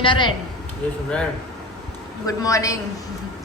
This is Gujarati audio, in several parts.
જય સ્વામિનારાયણ જય Swaminarayan good morning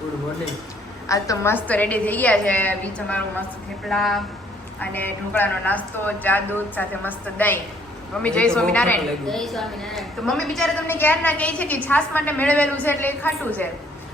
good morning આજ તો મસ્ત રેડી થઈ ગયા છે. બીચ અમારું મસ્ત થેપલા અને ઢોકળાનો નાસ્તો ચા દૂધ સાથે મસ્ત દહીં. મમ્મી જય સ્વામિનારાયણ. જય સ્વામિનારાયણ. તો મમ્મી બિચારા તમને ક્યારે ના કહે છે કે છાસ માટે મેળવેલું છે એટલે ખાટું છે?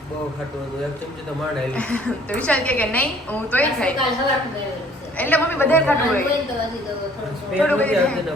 બહુ ખાટું હતું. એક ચમચી તો માંડ આવેલી તો વિશાલ કે કે નહીં હું તોય ખાઈ. કાલ કરેલું છે. એટલે મમ્મી બધાય ખાટું હોય. થોડું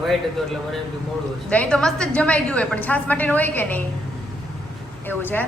white હતું એટલે મને એમ કે મોડું છે દહીં તો મસ્ત જ જમાઈ ગયું હોય પણ છાસ માટેનું હોય કે નહીં? એવું છે?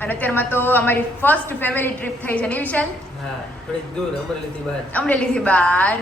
અને અત્યારમાં તો અમારી ફર્સ્ટ ફેમિલી ટ્રીપ થઈ છે. ને વિશાલ? હા થોડી દૂર અમરેલીથી બહાર. અમરેલીથી બહાર.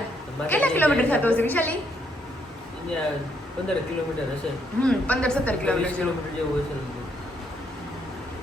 કેટલા કિલોમીટર થતો હશે વિશાલી? પંદર કિલોમીટર હશે. હમ પંદર સત્તર કિલોમીટર. જેવું કિલોમીટર જેવું હશે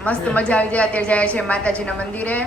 મસ્ત મજા આવી જાય. અત્યારે જાય છે માતાજીના મંદિરે.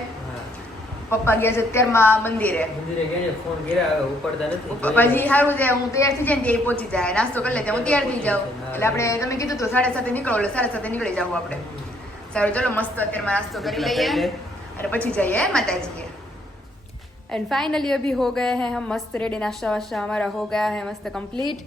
પપ્પા ગયા છે અત્યારમાં મંદિરે. મંદિરે ગયા છે ફોન કર્યા ઉપડતા નથી પપ્પાજી સારું છે હું તૈયાર થઈ જાય ત્યાં પહોંચી જાય. નાસ્તો કરી લેતા હું તૈયાર થઈ જાઉં. એટલે આપણે તમે કીધું તો સાડા સાતે નીકળો એટલે સાડા સાતે નીકળી જાવ આપણે. સારું ચલો મસ્ત અત્યારમાં નાસ્તો કરી લઈએ. અને પછી જઈએ માતાજીએ. એન્ડ ફાઇનલી અભી હો ગए हैं हम मस्त रेडी नाश्ता वाश्ता हमारा हो गया है मस्त कंप्लीट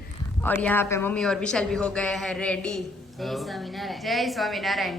और यहाँ पे मम्मी और विशाल भी हो गए हैं रेडी જય સ્વામિનારાયણ જય સ્વામિનારાયણ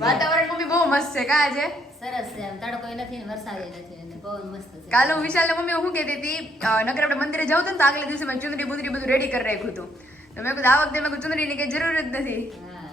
વાતાવરણ મમ્મી બહુ મસ્ત છે કા આજે સરસ છે. આમ તડકોય નથી ને વરસાદે નથી અને પવન મસ્ત છે. કાલે વિશાલ મમ્મી હું કહેતી હતી નકર આપણે મંદિરે જાવ તો ને તો આગલે દિવસે મેં ચુંદડી બુંદડી બધું રેડી કરી રાખ્યું હતું. તો મેં કીધું આ વખતે મેં ચુંદડીની કઈ જરૂર જ નથી. હા.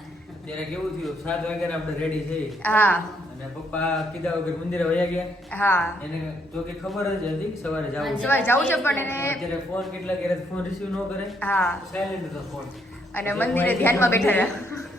ત્યારે કેવું થયું? સાત વાગ્યા આપણે રેડી થઈ હા. અને પપ્પા કીધા વગર મંદિરે વયા ગયા. હા. એને તો કે ખબર જ હતી કે સવારે જવું સવારે જવું છે પણ એને અત્યારે ફોન કેટલા કર્યા ફોન રિસીવ ન કરે. હા. સાયલેન્ટ હતો ફોન અને મંદિરે ધ્યાનમાં બેઠા રહ્યા.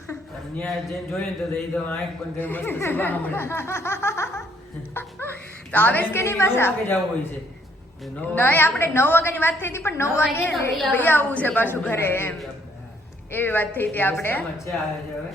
અને જઈને જોયું તો એ તો આંખ પણ કઈ મસ્ત સભા સાંભળે. તો આવે જ કે નહીં પાછા? નવ જવું હોય છે. નહીં આપણે નવ વાગ્યાની વાત થઈ હતી પણ નવ વાગે ભાઈ ભાઈ આવવું છે પાછું ઘરે એમ. એવી વાત થઈ હતી આપણે. રસ્તામાં છે આવે છે હવે.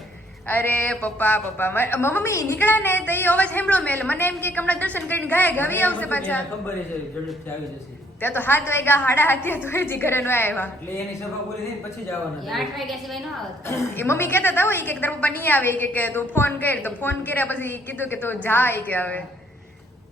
અરે પપ્પા પપ્પા મમ્મી નીકળ્યા ને તો એ અવાજ સાંભળ્યો મેલ. મને એમ કે હમણાં દર્શન કરીને ગાય ગવી આવશે પાછા. ખબર છે ઝડપથી આવી જશે. ત્યાં તો હાથ વાગ્યા હાડા હાથે તો એથી ઘરે ન આવ્યા. એટલે એની સભા પૂરી થઈ પછી જવાનું આવવાના આઠ વાગ્યા સિવાય ન આવત. એ મમ્મી કહેતા હતા હોય કે તારા પપ્પા નહીં આવે કે કે તું ફોન કર તો ફોન કર્યા પછી કીધું કે તું જા ઈ કે હવે.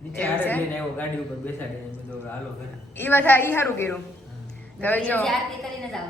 નીચે એવું આરે લઈને આવ્યો ગાડી ઉપર બેસાડીને કીધું હાલો ઘરે. એ વાત ઈ સારું કર્યું. તો હવે જો આરતી કરીને જાવ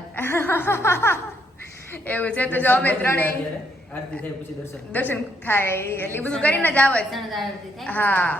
એવું છે તો જો અમે ત્રણેય આરતી થાય પછી દર્શન. દર્શન થાય એટલે બધું કરીને જ આવે આરતી થાય. હા.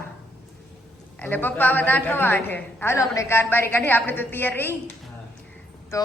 એટલે પપ્પા આવે તો આઠ આઠે હાલો આપણે કાર બારી કાઢી આપણે તો તૈયાર રહી હા તો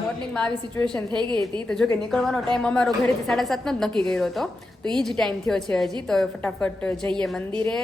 મોર્નિંગમાં આવી સિચ્યુએશન થઈ ગઈ હતી તો જો કે નીકળવાનો ટાઈમ અમારો ઘરેથી સાડા સાતનો જ નક્કી કર્યો હતો તો એ જ ટાઈમ થયો છે હજી તો ફટાફટ જઈએ મંદિરે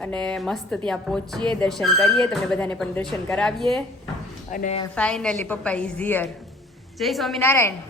અને મસ્ત ત્યાં પહોંચીએ દર્શન કરીએ તમને બધાને પણ દર્શન કરાવીએ અને ફાઇનલી પપ્પા ઇઝ હિયર જય સ્વામિનારાયણ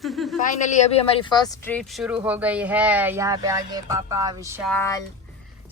फाइनली अभी हमारी फर्स्ट ट्रिप शुरू हो गई है यहाँ पे आगे पापा विशाल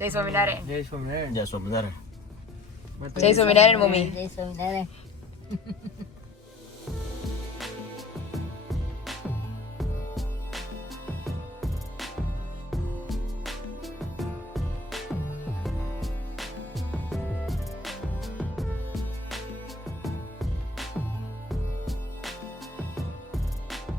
Jason Minare. Jason Minare. Jason Minare. Jason Minare, Mumi. Jason Minare.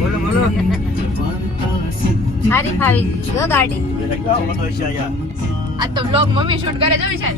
Hola, hola. હારી ફાવી ગયો ગાડી આ તો બ્લોગ મમ્મી શૂટ કરે છે વિશાલ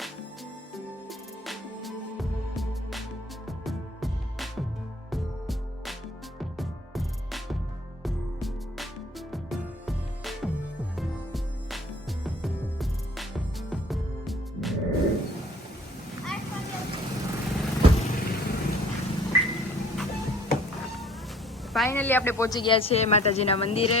ફાઇનલી આપણે પહોંચી ગયા છીએ માતાજીના મંદિરે.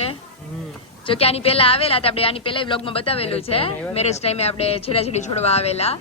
જો કે આની પહેલા આવેલા હતા આપણે આની પહેલા બ્લોગમાં બતાવેલું છે. મેરેજ ટાઈમે આપણે છેડાછેડી છોડવા આવેલા.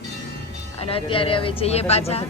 અને અત્યારે હવે જઈએ પાછા.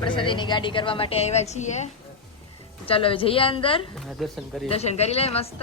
પ્રસાદીની ગાડી કરવા માટે આવ્યા છીએ. ચાલો હવે જઈએ અંદર. દર્શન કરી લે મસ્ત.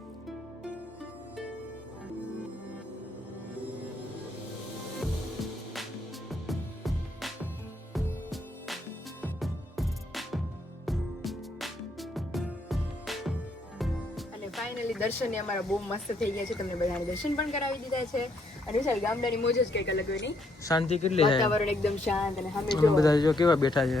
ફાઇનલી દર્શન અમારા બહુ મસ્ત થઈ ગયા છે. તમને બધાને દર્શન પણ કરાવી દીધા છે. અને વિશાલ ગામડાની મોજ જ કંઈક અલગ હોય શાંતિ કેટલી વાતાવરણ એકદમ શાંત અને સામે જો બધા જો કેવા બેઠા છે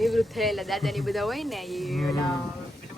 નિવૃત્ત થયેલા દાદાની બધા હોય ને એ ઓલા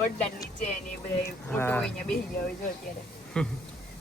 વડલા નીચે ને એ બધા ફોટો હોય અહીંયા બેસી ગયા હોય જો અત્યારે.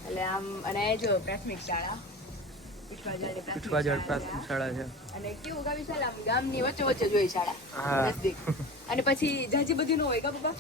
એટલે આમ અને આ જો પ્રાથમિક શાળા. પ્રાથમિક શાળા. છે. અને કેવું ગામ વિશાલ આમ ગામની વચ્ચે વચ્ચે જોઈ શાળા. હા. અને પછી જાજી બધી નો હોય કા બાબા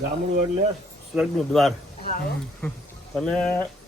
ગામડું એટલે સ્વર્ગનું દ્વાર. તમે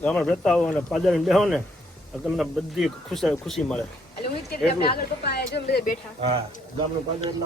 ગામમાં રહેતા હો અને પાદર બેહો ને તમને બધી ખુશી ખુશી મળે. હું ગામનું પાદર એટલે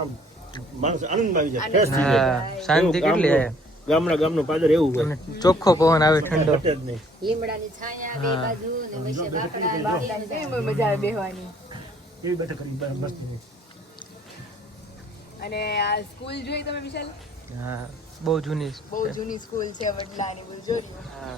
માણસ આનંદ આવી જાય આનંદ ફ્રેશ થઈ જાય. શાંતિ કેટલી છે ગામનું- પાદર એવું હોય. અને ચોખ્ખો પવન આવે ઠંડો. જ નહીં. લીમડાની છાયા બે બાજુ ને વચ્ચે બાકડા મજા આવે બેહવાની. એવી બેઠક કરી મસ્ત. અને આ સ્કૂલ જોઈ તમે વિશાલ? હા. બહુ જૂની બહુ જૂની સ્કૂલ છે વડલાની બુજોરી હા.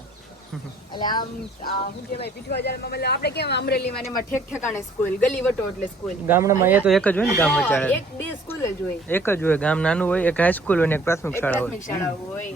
એટલે આમ શું કહેવાય પીઠવાજારમાં મતલબ આપણે કેમ અમરેલીમાં ને એમાં ઠેક ઠેકાણે સ્કૂલ ગલી વટો એટલે સ્કૂલ. ગામડામાં એ તો એક જ હોય ને ગામ વચાળે એક બે સ્કૂલ જ હોય. એક જ હોય ગામ નાનું હોય એક હાઈસ્કૂલ હોય ને એક પ્રાથમિક શાળા હોય.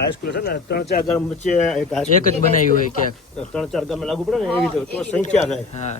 હાઈસ્કૂલ છે ને ત્રણ ચાર ગામ વચ્ચે એક એક જ બનાવ્યું હોય ક્યાંક. ત્રણ ચાર ગામ લાગુ પડે ને એવી રીતે તો સંખ્યા થાય. હા.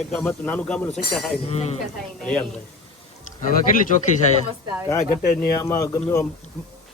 એક ગામ હતું, નાનું ગામ સંખ્યા થાય નહીં. સંખ્યા થાય એમ હવે કેટલી ચોખ્ખી છે અહીંયા. કાંઈ ઘટે નહીં આમાં ગમે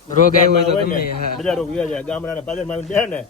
રોગ આવ્યો હોય તો ગમે હા. બધા રોગ વ્યા જાય. ગામડાના પાદરમાં આવીને બેહે ને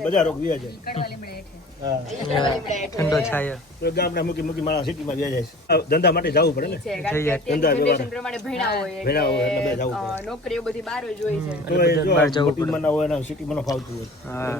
બધા રોગ વ્યા જાય. કડવા લીમડા હેઠે. હા. ઠંડો છાયો. તો ગામડા મૂકી મૂકી માણસ સિટીમાં વ્યા જાય ધંધા માટે જવું પડે ને. છે કારણ કે અત્યારની ધંધા generation પ્રમાણે ભણ્યા હોય ભણ્યા હોય એટલે એટલે જવું અ, નોકરીઓ બધી બહાર જ હોય છે તો એ જો બહાર જવું મોટી પડે. મના હોય ને સિટીમાં ફાવતું હોય.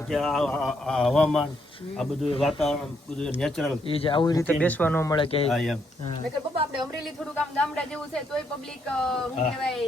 કે આ આ- આ હવામાન આ બધું વાતાવરણ બધું નેચરલ એ જ આવી રીતે બેસવા ન મળે કે હા એમ. નકર પપ્પા આપણે અમરેલી થોડું આમ ગામડા જેવું છે તોય પબ્લિક કહેવાય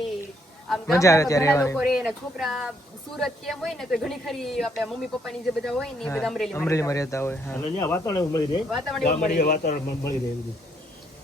મજા આવે. લોકો છોકરા સુરત કેમ હોય ને તો ઘણી ખરી આપણે મમ્મી પપ્પાની જે બધા હોય ને એ બધા અમરેલી અમરેલીમાં રહેતા હોય. અને અહીંયા વાતાવરણ મળી રહે. વાતાવરણ વાતાવરણ મળી રહે.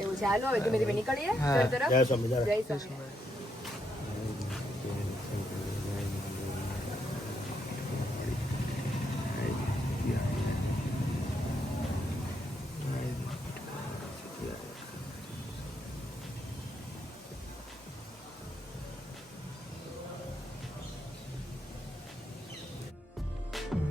એવું છે. હાલો હવે ધીમે ધીમે નીકળીએ. તરફ. જય સ્વામી જય જય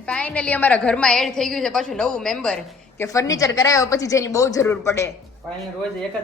અને ફાઇનલી અમારા ઘરમાં એડ થઈ ગયું છે પાછું નવું મેમ્બર કે ફર્નિચર કરાવ્યો પછી જેની બહુ જરૂર પડે. એકાદરા રોજ એકત્ર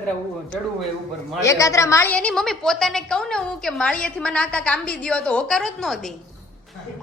ચડવું હોય ઉપર માળે. એકાત્રા માળી એની મમ્મી પોતાને કહું ને હું કે માળીએથી મને આ કાંક આંબી દ્યો તો હોકારો જ ન દે.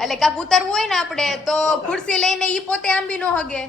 એટલે કાંક ઉતારવું હોય ને આપણે તો ખુરશી લઈને ઈ પોતે આંબી નો હગે.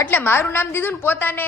એટલે મારું નામ દીધું ને પોતાને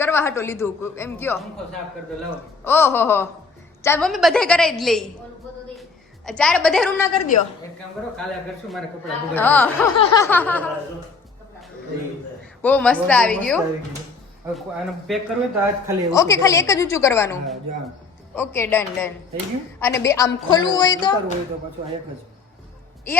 કરવા હાટો લીધું. એમ કયો? દો ઓહો હો. ચાલ મમ્મી બધે કરાવી જ લઈ. ચારે બધે રૂમ ના કરી દો એક કામ કરો કાલે કરશું મારે કપડા હા. બહુ મસ્ત આવી ગયું. આને પેક કરવું તો આજ ખાલી ઓકે ખાલી એક જ ઊંચું કરવાનું. ઓકે ડન ડન અને બે આમ ખોલવું હોય તો?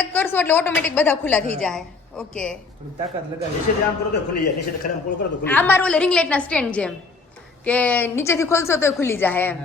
એક કરશો એટલે ઓટોમેટિક બધા ખુલ્લા થઈ જાય. ઓકે તાકાત લગાવી. નીચેથી આમ કરો તો ખુલી જાય. નીચેથી ખાલી આમ કરો તો ખુલી આ મારું ઓલે રિંગ લાઇટના સ્ટેન્ડ જેમ. કે નીચેથી ખોલશો તો ખુલી જાય એમ.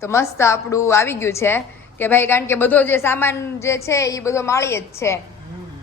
તો મસ્ત આપણું આવી ગયું છે. કે ભાઈ કારણ કે બધો જે સામાન જે છે એ બધો માળીએ જ છે.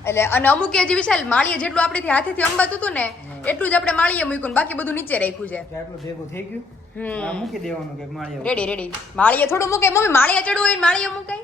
એટલે અને અમુક એ જે વિશાલ માળીએ જેટલું આપણેથી હાથેથી અંબાતું હતું ને એટલું જ આપણે માળીએ મૂક્યું બાકી બધું નીચે રાખ્યું છે. આટલું ભેગું થઈ ગયું? હમ. મૂકી દેવાનું કે માળીએ રેડી રેડી માળીએ થોડું મૂકે મમ્મી માળીએ ચડવું હોય માળીએ મુકાય.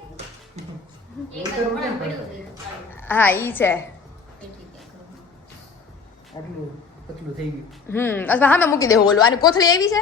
હા ઈ છે. આટલું પતલું થઈ ગયું. હમ અથવા સામે મૂકી દેવું ઓલું. આની કોથળી એવી છે?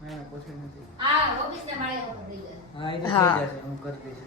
ના પછી નથી. આ ઓફિસના માળે ઉપર થઈ જાય. હા હા. થઈ જશે હું કરી દઈશ.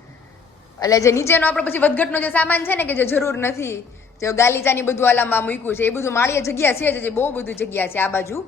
એટલે જે નીચેનો આપણે પછી વધઘટનો જે સામાન છે ને કે જે જરૂર નથી જે ગાલીચાની બધું આલામાં મૂક્યું છે એ બધું માળીએ જગ્યા છે જે બહુ બધું જગ્યા છે આ બાજુ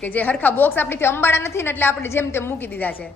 કે જે હરખા બોક્સ આપણીથી અંબાડા નથી ને એટલે આપણે જેમ તેમ મૂકી દીધા છે.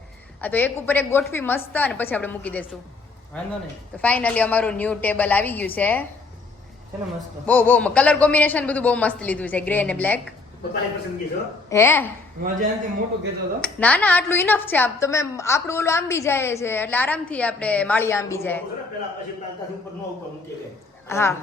આ તો એક ઉપર એક ગોઠવી મસ્ત અને પછી આપણે મૂકી દેશું. તો ફાઇનલી અમારું ન્યૂ ટેબલ આવી ગયું છે. બહુ બહુ કલર કોમ્બિનેશન બધું બહુ મસ્ત લીધું છે ગ્રે અને બ્લેક હો. ના ના આટલું ઇનફ છે આપ તમે આપણું ઓલું આંબી જાય છે એટલે આરામથી આપણે માળી આંબી જાય. હા.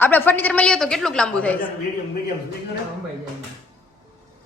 આપણે ફર્નિચરમાં લઈએ તો કેટલું લાંબુ થાય.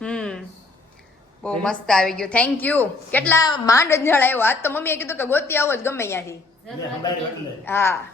હમ. બહુ મસ્ત આવી ગયું. થેન્ક યુ કેટલા માંડ અંજળ આવ્યો. આજ તો મમ્મીએ કીધું કે ગોતી આવો જ ગમે ત્યાંથી. હા.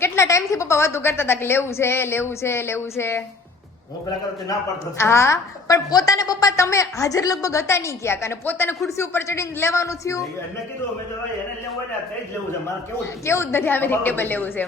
કેટલા ટાઈમથી પપ્પા વાતો કરતા હતા કે લેવું છે લેવું છે લેવું છે? હું ના પણ પોતાને પપ્પા તમે હાજર લગભગ હતા નહીં ક્યાંક અને પોતાને ખુરશી ઉપર ચડીને લેવાનું થયું? મેં કીધું મેં તો ભાઈ એને લેવું હોય ને આ કઈ જ લેવું છે મારે કેવું જ કેવું જ નથી આમેથી ટેબલ લેવું છે.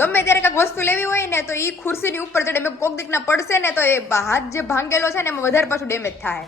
ગમે ત્યારે કાંઈક વસ્તુ લેવી હોય ને તો ઈ ખુરશીની ઉપર ચડે. મેં કોક દીકના પડશે ને તો એ હાથ જે ભાંગેલો છે ને એમાં વધારે પાછું ડેમેજ થાય.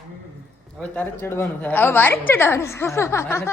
હવે તારે ચડવાનું છે. હવે મારે જ ચડાવવાનું હા,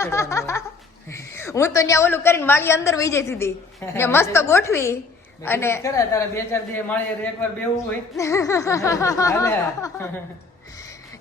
ચડવાનું. તો ત્યાં ઓલું કરીને માળી અંદર વહી જઈ સીધી. ને મસ્ત ગોઠવી. અને ખરા તારે બે ચાર દી માળીએ એકવાર બેવું હોય.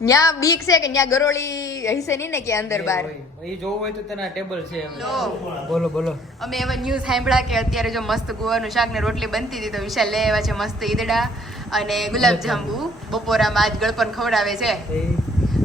ન્યા બીક છે કે ન્યા ગરોળી હશે નહીં ને કે અંદર બાર? એ જોવું હોય તો તેના ટેબલ છે બોલો બોલો. અમે એવા ન્યૂઝ સાંભળ્યા કે અત્યારે જો મસ્ત ગુવારનું શાક ને રોટલી બનતી હતી તો વિશાલ લઈ આવ્યા છે મસ્ત ઈદડા અને ગુલાબજાંબુ. બપોરામાં આજ ગળપણ ખવડાવે છે.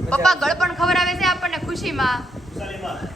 પપ્પા ગળપણ ખવડાવે છે આપણને ખુશીમાં?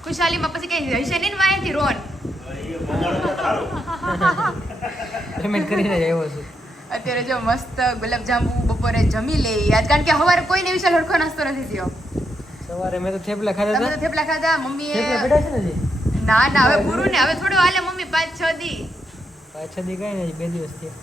ખુશાલીમાં. પછી કઈ હશે નહીં ને વાંહેથી રોન. પેમેન્ટ કરીને આવ્યો છું. અત્યારે જો મસ્ત ગુલાબજાંબુ બપોરે જમી લે. આજ કારણ કે સવારે કોઈને વિશાલ હરખો નાસ્તો નથી થયો. સવારે મેં તો થેપલા ખાધા તમે હતા. તો થેપલા ખાધા થેપલા બેઠા છે ને ના ના હવે પૂરું ને હવે થોડું હાલે મમ્મી પાંચ છ દી. પાછા દી કઈ નહીં બે દિવસ થયા.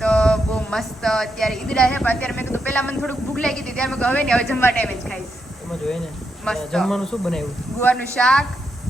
તો બહુ મસ્ત અત્યારે ઈદડા છે પણ અત્યારે મેં કીધું પેલા મને થોડુંક ભૂખ લાગી હતી ત્યારે મેં હવે ને હવે જમવા ટાઈમે જ ખાઈશ. એમ જોઈએ ને. મસ્ત. જમવાનું શું બનાવ્યું? ગુવારનું શાક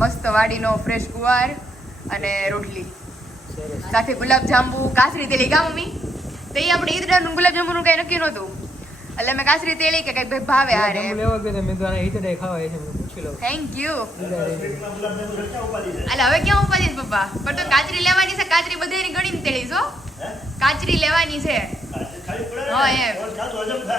મસ્ત વાડીનો ફ્રેશ ગુવાર. અને રોટલી સાથે ગુલાબજાંબુ કાસરી તેલી ગા મમ્મી તો એ આપણે ઈદડાનું ગુલાબજાંબુનું કઈ નક્કી નહોતું એટલે મેં કાસરી તેલી કે કઈ ભાઈ ભાવે હારે લેવા ગયો મેં તો આના હિતડે ખાવા છે પૂછી લઉં થેન્ક યુ ગુલાબજાંબુ. એટલે હવે ક્યાં ઉપાડી છે પપ્પા પણ તો કાચરી લેવાની છે કાચરી બધાની ગણીને તેડી છો? કાચરી લેવાની છે ને. હા, એમ.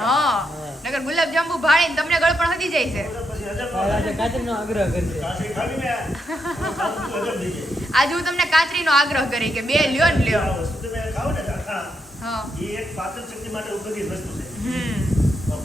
હા નગર ગુલાબજાંબુ ભાળે ને તમને ગળપણ હતી જાય છે ન. કાચરીનો આગ્રહ કરશે કાચરી ખાવી ને, આજે હું તમને કાતરીનો આગ્રહ કરી કે બે લ્યો ને લ્યો. આ તમે ખાઓ ને? હા. એ એક પાચન શક્તિ માટે ઉપયોગી વસ્તુ છે. હમ.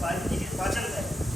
પાચન પાચન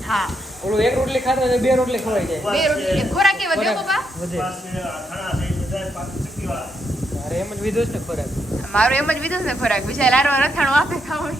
હા. ઓલું એક રોટલી ખાતો હોય બે રોટલી ખવાઈ જાય. બે રોટલી ખોરાક કે વધ્યો વધે. ઉપવાસ છે, અથાણા છે, એ બધા પાચન શક્તિવાળા. મારે એમ જ વિધો ને ખોરાક. મારો એમ જ વિધો છે ખોરાક. વિશાલ આરો રથાણું આપે ખાવું.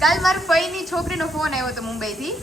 કાલ મારા ફઈની છોકરીનો ફોન આવ્યો હતો મુંબઈથી.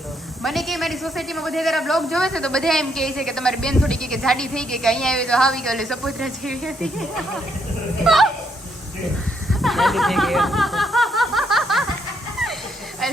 મને કે મારી સોસાયટીમાં બધા તારા બ્લોગ જોવે છે તો બધા એમ કહે છે કે તમારી બેન થોડી કે- જાડી થઈ ગઈ કે અહીંયા આવી તો આવી ગયો એટલે સપોતરા જેવી હતી.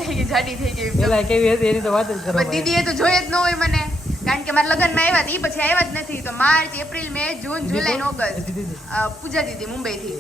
કે જાડી થઈ ગઈ કેવી હતી એની તો વાત જ પણ દીદીએ તો જોયે જ ન હોય મને. કારણ કે મારા લગ્નમાં આવ્યા હતા એ પછી આવ્યા જ નથી. તો March April May June July August. દીદી. પૂજા દીદી મુંબઈથી.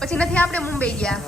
પછી નથી આપણે મુંબઈ ગયા.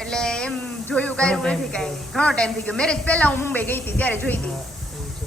એટલે એમ જોયું કર્યું નથી કાંઈ. ઘણો ટાઈમ થઈ ગયો. મેરેજ પહેલાં હું મુંબઈ ગઈ હતી ત્યારે જોઈ હતી.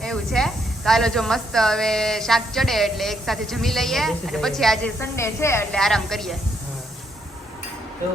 એવું છે? કાલો જો મસ્ત હવે શાક ચડે એટલે એક સાથે જમી લઈએ. અને પછી આજે સન્ડે છે એટલે આરામ કરીએ.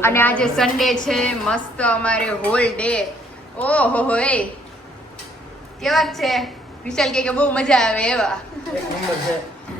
અને આજે સન્ડે છે મસ્ત અમારે હોલ ડે ઓહો હો એ. કેવા છે? વિશાલ કે બહુ મજા આવે એવા.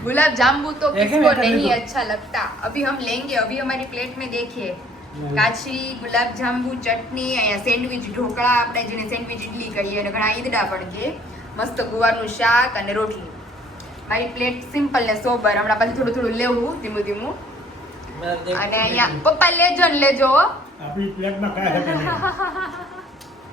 ગુલાબ જાંબુ તો કિસકો નહીં અચ્છા લગતા. અભી હમ લેંગે અભી હમારી પ્લેટ મેં દેખીએ કાચી ગુલાબજાંબુ ચટણી અહીંયા સેન્ડવિચ ઢોકળા આપણે જેને સેન્ડવિચ ઇડલી કહીએ અને ઘણા ઈદડા પણ કે મસ્ત ગુવારનું શાક અને રોટલી. મારી પ્લેટ સિમ્પલ ને સોબર. હમણાં પછી થોડું થોડું લેવું ધીમું ધીમું. અને અહીંયા પપ્પા લેજો ને લેજો.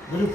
ફૂલ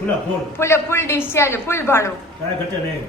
ફૂલે. ફૂલ ડીશ છે આજે ફૂલ ભાડું કાંઈ ઘટે નહીં.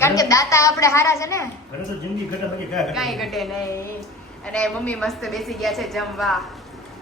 કારણ કે દાતા આપણે હારા છે ને. ઘરે તો જિંદગી ઘટે બાકી કાંઈ ઘટે નહીં. અને મમ્મી મસ્ત બેસી ગયા છે જમવા.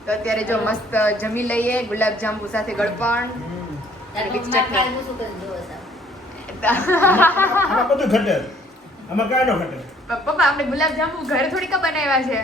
તો અત્યારે જો મસ્ત જમી લઈએ ગુલાબ જાંબુ સાથે ગળપણ. પપ્પા આપણે ગુલાબ જાંબુ ઘરે થોડી કા બનાવ્યા છે?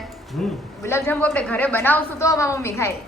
ગુલાબ જાંબુ આપણે ઘરે બનાવશું તો અમારા મમ્મી ખાય.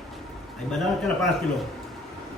બનાવે પાંચ કિલો.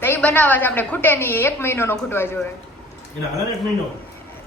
તો બનાવવા છે આપણે ખૂટે નહીં એક મહિનો નો ખૂટવા જોઈએ. એના એક મહિનો.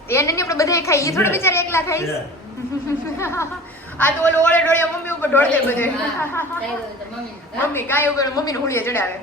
એને નહીં આપણે બધા ખાઈ એ થોડા બિચારા એકલા ખાઈશ. આ તો ઓલો ઓળે ડોળે મમ્મી ઉપર ઢોળ દે બધે. મમ્મી કાંઈ એવું કરે મમ્મીને. હા? મમ્મી કાંઈ ઉપર મમ્મીને હુળીએ ચડાવે.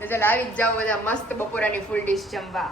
તો ચાલ આવી જ જાઓ બધા મસ્ત બપોરાની ફૂલ ડીશ જમવા.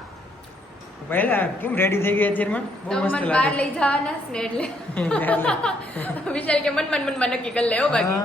પહેલા કેમ રેડી થઈ ગઈ અત્યારમાં? બહુ મસ્ત લાગે. બહાર લઈ જવાના ને એટલે. વિચાર કે મન મન મનમાં નક્કી કરી લે હો બાકી.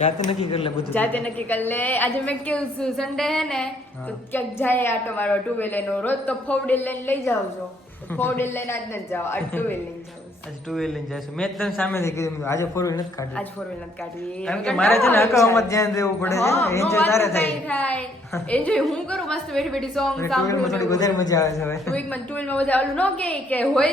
જાતે નક્કી કરી લે બધું. જાતે નક્કી કરી લે. આજે મેં કેવું સન્ડે હે ને તો ક્યાંક જાય આટો મારો ટુ વ્હીલર નો. રોજ તો ફોર વ્હીલર લઈને લઈ જાવ છો. ફોર વ્હીલર લઈને આજ નથી જાવ આ ટુ વ્હીલર લઈને જાવ આજે ટુ વ્હીલ લઈને જઈશું મેં તને સામેથી કીધું આજે ફોર વ્હીલ નથી કાઢવી આજ ફોર વ્હીલ નથી કાઢવી કારણ કે મારે છે ને હકાવામાં ધ્યાન દેવું પડે છે એન્જોય તારે થાય. એન્જોય હું કરું મસ્ત બેઠી બેઠી સોંગ સાંભળું થોડી વધારે મજા આવે છે હવે. ટુ વીકમાં ટુ વીલમાં બધા ઓલું ન કે કે હોય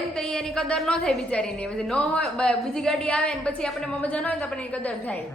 ને તો એની કદર ન થાય બિચારીની. પછી ન હોય બીજી ગાડી આવે ને પછી આપણે મજા ન હોય તો આપણને એની કદર થાય.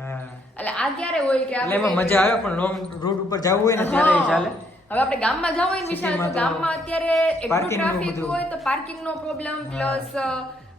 એટલે આ ક્યારે હોય કે એટલે મજા આવે પણ લોંગ રૂટ ઉપર જવું હોય ને ત્યારે એ ચાલે. હવે આપણે ગામમાં જવું હોય ને વિશાલ તો ગામમાં અત્યારે એટલું ટ્રાફિક હોય તો પાર્કિંગ નો પ્રોબ્લેમ પ્લસ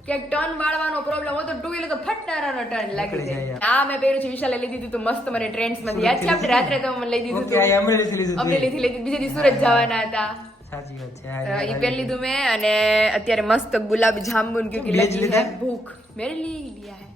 કે ટર્ન વાળવાનો પ્રોબ્લેમ હતો ટુ વ્હીલર તો ફટનારાનો ટર્ન લાગી જાય. આ મેં પહેર્યું છે વિશાલે લઈ દીધું હતું મસ્ત મને ટ્રેન્ડ્સમાં યાદ છે. આપણે રાત્રે તો મને લઈ દીધું હતું લીધી લઈ દીધું બીજે દી સુરત જવાના હતા. સાચી વાત છે લીધું મેં અને અત્યારે મસ્ત ગુલાબ જાંબુન ક્યુકી લગી લીધા? ભૂખ. મેરે લી લિયા હે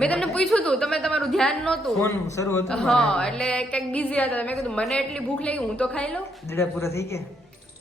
મેં તમને પૂછ્યું હતું તમે તમારું ધ્યાન નહોતું. ફોન શરૂ હતું હા એટલે કંઈક બિઝી હતા. મેં કીધું મને એટલી ભૂખ લાગી હું તો ખાઈ લઉં. દડા પૂરા થઈ ગયા?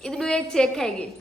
એ તો એક ચેક ખાઈ ગઈ.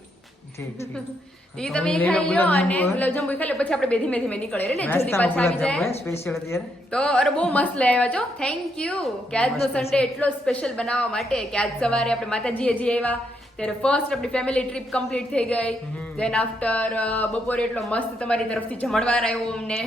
ઠીક ઠીક. ઈ તમે ખાઈ લો અને ગુલાબજાંબુ. ખાઈ લો પછી આપણે બે ધીમે ધીમે નીકળે એટલે જલ્દી પાછા આવી જાય. સ્પેશિયલ અત્યારે? તો અરે બહુ મસ્ત લઈ આવ્યા છો. થેન્ક યુ કે આજનો સન્ડે એટલો સ્પેશિયલ બનાવવા માટે કે આજ સવારે આપણે માતાજીએ જે આવ્યા ત્યારે ફર્સ્ટ આપણી ફેમિલી ટ્રીપ કમ્પ્લીટ થઈ ગઈ. ધેન આફ્ટર બપોરે એટલો મસ્ત તમારી તરફથી જમણવાર આવ્યો અમને.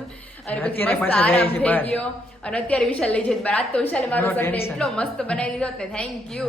અને પછી મસ્ત આરામ થઈ ગયો. અને અત્યારે વિશાલ લઈ જાય આજ તો વિશાલે મારો સન્ડે એટલો મસ્ત બનાવી દીધો ને. થેન્ક યુ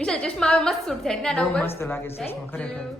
વિશાલ ચશ્મા હવે મસ્ત સૂટ થાય ના આના ઉપર? મસ્ત લાગે છે ચશ્મા, ખરેખર.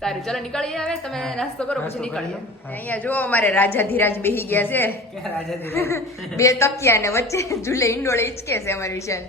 સારું ચલો નીકળીએ હવે તમે નાસ્તો કરો પછી નીકળીએ. અહીંયા જો અમારે રાજા ધીરાજ બેહી ગયા છે. બે તકિયા ને વચ્ચે ઝૂલે ઈંડોળે હિંચકે છે અમારી વિશાલ.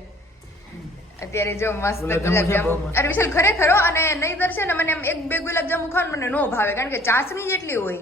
અત્યારે જો મસ્ત ગુલાબજાંબુ. અરે વિશાલ ખરેખર અને નહીં છે ને મને એમ એક બે ગુલાબજાંબુ ખાવાનું મને નો ભાવે કારણ કે ચાસણી જેટલી હોય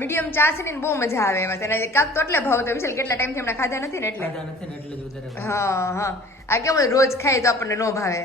મીડિયમ ચાસણી બહુ મજા આવે એમાં. અને કાક તો એટલે ભાવ તો વિશાલ કેટલા ટાઈમથી હમણાં ખાધા નથી ને એટલે. ખાધા નથી ને એટલે જ વધારે ભાવે. હા હા. આ કેમ હોય, રોજ ખાય તો આપણને નો ભાવે.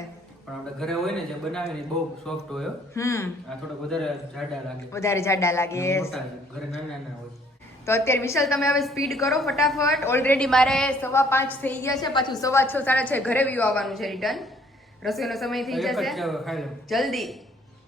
પણ આપણે ઘરે હોય ને જે બનાવીને બહુ સોફ્ટ હોય હમ. આ થોડો વધારે જાડા લાગે. વધારે જાડા લાગે ઘરે નાના નાના હોય. તો અત્યારે વિશાલ તમે હવે સ્પીડ કરો ફટાફટ. ઓલરેડી મારે સવા પાંચ થઈ ગયા છે પાછું સવા છ સાડા છ ઘરે વ્યૂ આવવાનું છે રિટર્ન રસોઈનો સમય થઈ જશે. જલ્દી.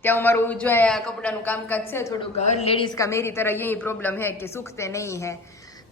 ત્યાં અમારું જો કપડાનું કામકાજ છે થોડું ઘર લેડીઝ કા મેરી તરહ એ પ્રોબ્લેમ હે કે સુખ તે નહીં હે.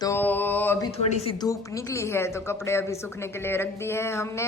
तो अभी थोड़ी सी धूप निकली है तो कपड़े अभी सूखने के लिए रख दिए हैं हमने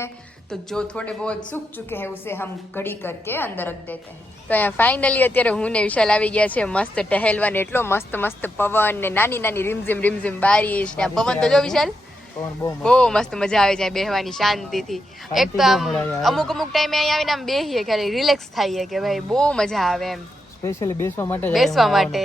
तो जो थोड़े बहुत सूख चुके हैं उसे हम घड़ी करके अंदर रख देते हैं તો અહીંયા ફાઇનલી અત્યારે હું ને વિશાલ આવી ગયા છે મસ્ત ટહેલવા ને એટલો મસ્ત મસ્ત પવન ને નાની નાની રીમઝીમ રીમઝીમ બારિશ ને આ પવન તો જો વિશાલ પવન બહુ મસ્ત. બહુ મસ્ત મજા આવે છે બેહવાની શાંતિથી એક તો આમ બહુ મળે યાર. અમુક અમુક ટાઈમે અહીંયા આવીને આમ બેહીએ ખાલી રિલેક્સ થઈએ કે ભાઈ બહુ મજા આવે એમ સ્પેશિયલી બેસવા માટે જ બેસવા આવ્યા માટે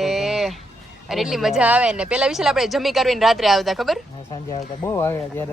અને એટલી મજા આવે ને. પેલા વિશાલ આપણે જમી કરીને રાત્રે આવતા ખબર? સાંજે આવતા. બહુ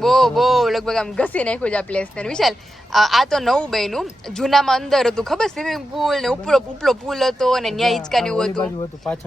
બહુ બહુ લગભગ આમ ઘસી નાખ્યું છે આ પ્લેસ ને. વિશાલ આ તો નવું બન્યું. જૂનામાં અંદર હતું ખબર? સ્વિમિંગ પુલ ને ઉપલો ઉપલો પુલ હતો અને ન્યા હિંચકા ને એવું હતું.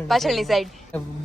પાછળની સાઈડ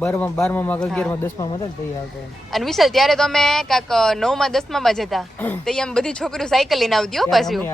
બારમા બારમામાં અગિયારમાં દસમા માં તઈ આવતા અને વિશાલ ત્યારે તો અમે કાક નવમાં દસમામાં જતા તો આમ બધી છોકરીઓ સાયકલ લઈને આવતી હો પાછું.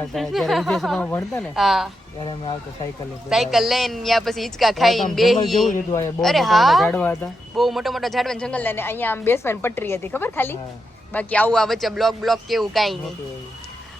હા. સાયકલ લઈને. ત્યાં પછી હિંચકા ખાઈને. બહુ. અરે હા. બહુ મોટા મોટા ઝાડવા જંગલ ને અહીંયા આમ બેસવાની પટરી હતી ખબર ખાલી? બાકી આવું આ વચ્ચે બ્લોક બ્લોક કેવું કાંઈ નહીં.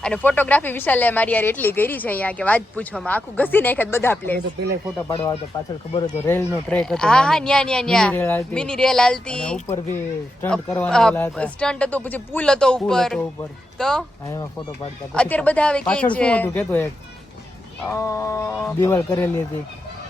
અને ફોટોગ્રાફી વિશાલે મારી યાર એટલી કરી છે અહીંયા કે વાત પૂછવામાં. આખું ઘસી નાખ્યા બધા પ્લેસ તો પેલા ફોટા પાડવા આવતા પાછળ ખબર હતો રેલ નો ટ્રેક હતો હા હા ન્યા ન્યા ન્યા. મિની રેલ હાલતી. ઉપર ભી સ્ટન્ટ કરવાના હતા. સ્ટન્ટ હતો પછી પુલ હતો ઉપર. તો? એમાં ફોટો પાડતા. અત્યારે બધા હવે કે પાછળ છે? શું હતું કેતો એક. દિવાલ કરેલી હતી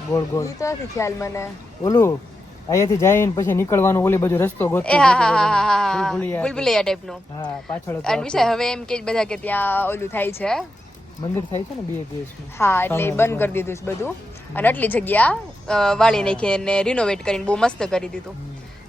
ગોળ ગોળ. તો નથી ખ્યાલ મને. ઓલું અહીંયાથી જઈને પછી નીકળવાનું ઓલી બાજુ રસ્તો ગોતતો હા હા હા ટાઈપનું. પાછળ અને વિષય હવે એમ કે બધા કે ત્યાં ઓલું થાય છે. મંદિર થાય છે ને બે નું હા એટલે બંધ કરી દીધું છે બધું. અને આટલી જગ્યા વાળી નાખી અને રિનોવેટ કરીને બહુ મસ્ત કરી દીધું.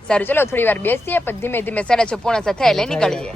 સારું ચલો થોડી વાર બેસીએ પછી ધીમે ધીમે સાડા છ પોણા થાય એટલે નીકળીએ.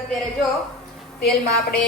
અત્યારે જો તેલમાં આપણે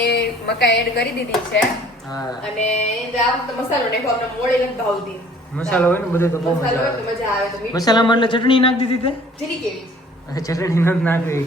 મકાઈ એડ કરી દીધી છે. અને આમ તો મસાલો નાખો આપણે મોળી નથી ભાવતી. મસાલો હોય ને બધે તો બહુ મજા આવે. મજા આવે તો મસાલામાં એટલે ચટણી નાખી દીધી તે? જીરી કેવી? ચટણી નથી નાખવી.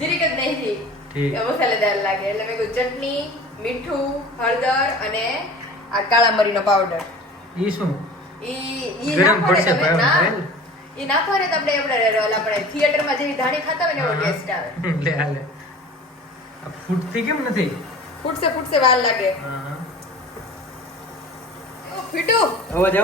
જીરીક જ નાખી ઠીક. મસાલેદાર લાગે. એટલે મેં ચટણી મીઠું હળદર અને આ કાળા મરીનો પાવડર ઈ શું? ઈ ઈ ગરમ પડશે ભાઈ, ઈ નાખો ને તમને આપણે આપણે થિયેટરમાં જેવી ધાણી ખાતા હોય ને એવો ટેસ્ટ આવે. લે આ ફૂટતી કેમ નથી? ફૂટશે ફૂટશે વાર લાગે. અવાજ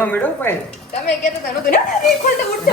તમે કહેતા હતા નહોતું, ના, ઉડશે.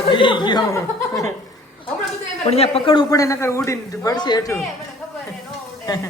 હમણાં પણ પકડવું પડે નકર ઉડીને પડશે હેઠું. ઉડે.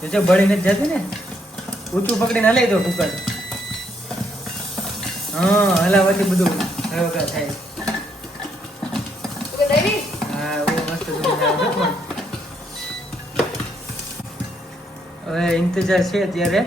તો જો બળી નથી જતી ને ઊંચું પકડીને હલાઈ દો કુકર. હા હલાવાથી બધું હળવકા થાય? હા મસ્ત સુગંધ આવે છે પણ. હવે ઇંતજાર છે ત્યારે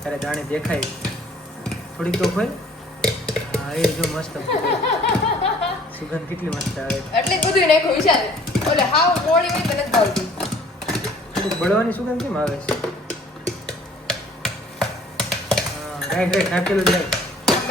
ત્યારે દાણી દેખાય. થોડીક તો ખોલ. હા એ જો મસ્ત સુગંધ કેટલી મસ્ત આવે. એટલે બધું કોઈ વિચાર. ઓલે હાવ મોડી હોય નથી ભાવતી. થોડીક બળવાની સુગંધ કેમ આવે? છે હા રાઈટ રાઈટ નાખેલું જાય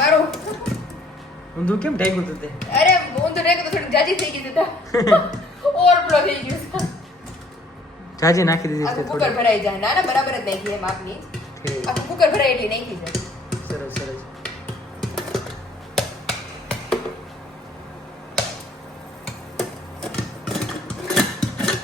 મારું. ઊંધું કેમ ઢાંક્યું તું તે? અરે ઊંધું નાખ્યું તો થોડું જાજી થઈ ગઈ તા. ઓવરફ્લો થઈ ગયું. જાજી નાખી દીધી છે કુકર ભરાઈ જાય. ના ના બરાબર જ નાખી એમ આપની. આખું કુકર ભરાય એટલી નાખી છે. સરસ સરસ.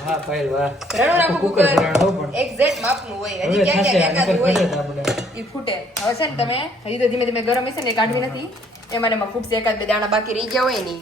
વાહ પાયલ વાહ. ભરાણું નાખું કુકર કુકર. ભરાણું હો પણ. એક્ઝેક્ટ માપનું હોય. હજી હવે ક્યાં ક્યાં એકાદ હોય ફટે ફૂટે. હવે છે ને તમે હજી તો ધીમે ધીમે ગરમ હશે ને કાઢવી નથી. એમાં એમાં ફૂટશે એકાદ બે દાણા બાકી રહી ગયા હોય નહીં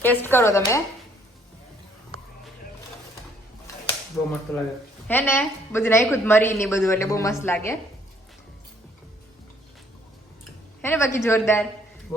ટેસ્ટ કરો તમે. બહુ મસ્ત લાગે. હે ને? બધું નાખ્યું જ મરી ને બધું એટલે બહુ મસ્ત લાગે. હે ને બાકી જોરદાર?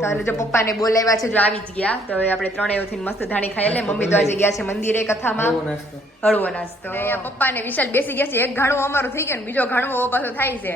તારે જો પપ્પાને બોલાવ્યા છે જો આવી જ ગયા. તો હવે આપણે ત્રણેયથી મસ્ત ધાણી ખાઈ લે. મમ્મી તો આજે ગયા છે મંદિરે કથામાં. હળવો નાસ્તો. અહીંયા પપ્પા ને વિશાલ બેસી ગયા છે. એક ઘાણું અમારું થઈ ગયું ને બીજો ઘાણું પાછો થાય છે.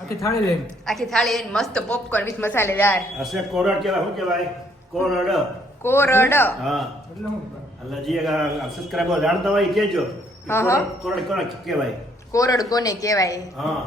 આખી થાળી લઈને આખી થાળી લઈને મસ્ત પોપકોર્ન વિથ મસાલેદાર હશે કોરડ કેવા શું કહેવાય કોરડ. કોરડ. હા. એટલે જે સબસ્ક્રાઈબર જાણતા હોય હા. કોરડ કોરડ કહેવાય કોરડ કોને કહેવાય હા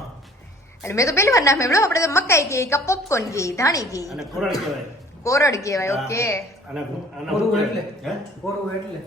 અને મેં તો પહેલી વાર નામ સાંભળ્યું આપણે તો મકાઈ કહીએ કે પોપકોર્ન કહીએ ધાણી કહીએ અને કોરડ કહેવાય કોરડ કહેવાય ઓકે. અને આને કોરું એટલે? હે? કોરું એટલે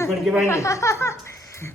પણ કહેવાય ને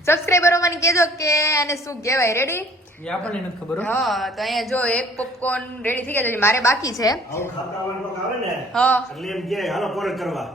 સબસ્ક્રાઇબરો મને કહેજો કે આને શું કહેવાય રેડી એ આપણને નથી ખબર હા તો અહીંયા જો એક પોપકોર્ન રેડી થઈ ગયા છે મારે બાકી છે આવું ખાતા વાળા આવે ને હા એટલે એમ કે હાલો કોરડ કરવા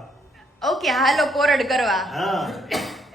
ઓકે હાલો કોરડ કરવા હા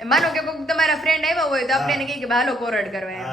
માનો કે કોઈક તમારા ફ્રેન્ડ આવ્યા હોય તો આપણે એને કહીએ કે હાલો કોરડ કરવા એમ.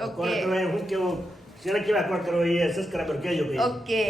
ઓકે કોરડ હું કેવું શેને કેવા કોરડ કરવા એ સબસ્ક્રાઇબર કહેજો ઓકે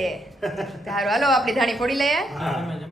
સારું હાલો આપણી ધાણી ફોડી લઈએ.